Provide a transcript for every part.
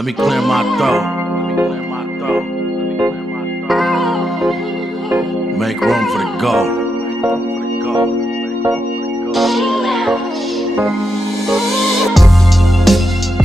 Let me clear my throat. Make room for the the the gold.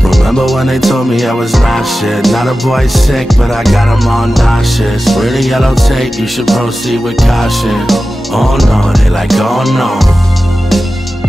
Remember when they told me I was not shit? Not a boy sick, but I got him all nauseous. Really yellow tape, you should proceed with caution. Oh no, they like, oh no.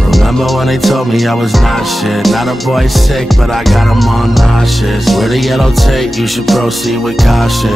Remember when they told me I was not shit? Not a boy sick, but I got him all nauseous. With a yellow tape, you should proceed with caution.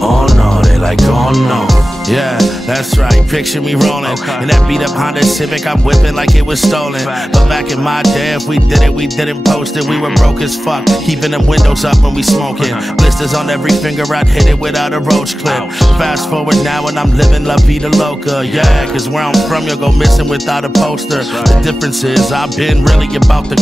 Oh no, they like, oh no. Yeah, that's right. Picture me rolling okay. in that beat up Honda Civic. I'm whipping like it was stolen. Fact. But back in my day, if we did it, we didn't post it. We were broke as fuck, keeping them windows up when we smoking. Uh-huh. Blisters on every finger, I'd hit it without a roach clip. Ouch. Fast forward now, and I'm living La Vida Loca. Yeah, cause where I'm from, you'll go missing without a poster. Right. The difference is, I've been really about the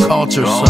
culture. So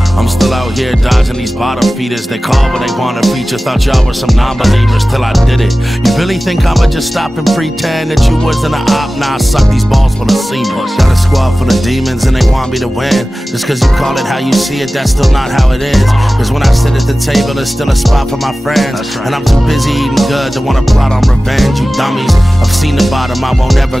I'm still out here dodging these bottom feeders. They call when they want a feature. Thought y'all were some non believers till I did it. You really think I'ma just stop and pretend that you wasn't an op? Nah, I suck these balls for the semen. Got a squad full of demons and they want me to win. Just cause you call it how you see it, that's still not how it is. Cause when I sit at the table, there's still a spot for my friends. And I'm too busy eating good to wanna plot on revenge, you dummies. I've seen the bottom, I won't ever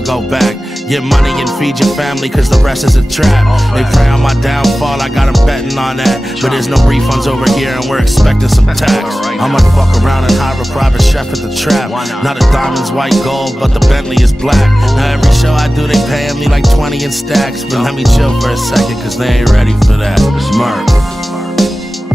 go back. Get money and feed your family, cause the rest is a trap. They pray on my downfall, I got them betting on that. But there's no refunds over here, and we're expecting some tax. I'ma fuck around and hire a private chef at the trap. Not a diamond's white gold, but the Bentley is black. Now every show I do, they paying me like 20 in stacks. But let me chill for a second, cause they ain't ready for that. Smirk.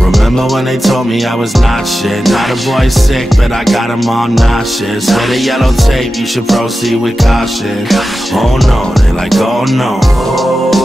Remember when they told me I was not shit? Not a boy sick, but I got him all nauseous. With a yellow tape, you should proceed with caution. Oh no, they like, oh no.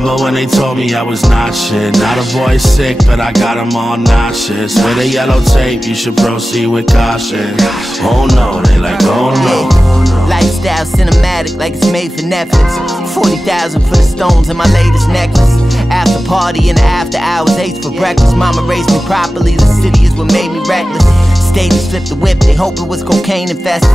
Remember when they told me I was not shit? Not a boy sick, but I got them all nauseous. With a yellow tape, you should proceed with caution. Oh no, they like, oh no. Lifestyle cinematic like it's made for Netflix. 40,000 for the stones in my latest necklace. After party and after hours, ate for breakfast. Mama raised me properly, the city is what made me reckless. Stadiums flip the whip, they hope it was cocaine infested.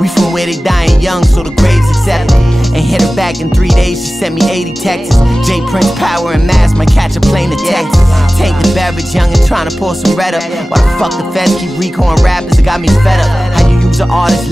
We from where they dying young, so the graves accepted. And hit her back in three days, she sent me 80 texts. J Prince Power and Mass might catch a plane to Texas. Take the beverage, young and trying to pour some red up. Why the fuck the feds keep recalling rappers? It got me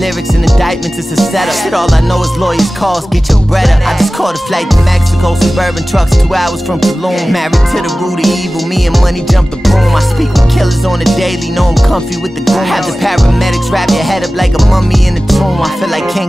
lyrics and indictments, it's a setup. Shit, all I know is lawyers' calls, get your bread up. I just caught a flight to Mexico, suburban trucks, two hours from Tulum. Married to the root of evil, me and money jump the broom. I speak with killers on the daily, know I'm comfy with the goon. Have the paramedics wrap your head up like a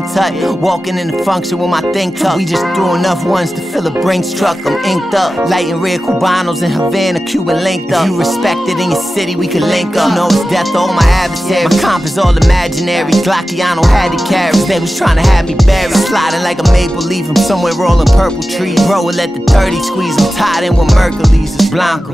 feel like King Tut, walking in the function with my think tuck. We just threw enough ones to fill a Brinks truck. I'm inked up, lighting red Cubanos in Havana, Cuban linked up. If you respect it in your city, we can link up. No, it's death to all my adversaries. My comp is all imaginary. Glockiano had the carrots, they was trying to have me buried. Sliding like a maple leaf from somewhere rolling purple trees. Bro, let the 30 squeeze, I'm tied in with Merkules, it's Blanco.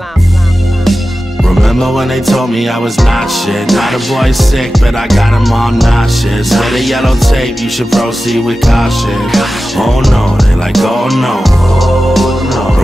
Remember when they told me I was not shit? Not a boy sick, but I got him all nauseous. With a yellow tape, you should proceed with caution. Oh no, they like, oh no.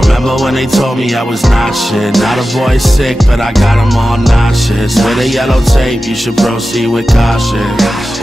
Remember when they told me I was not shit? Not a boy sick, but I got him all nauseous. With a yellow tape, you should proceed with caution.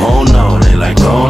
Oh no. Oh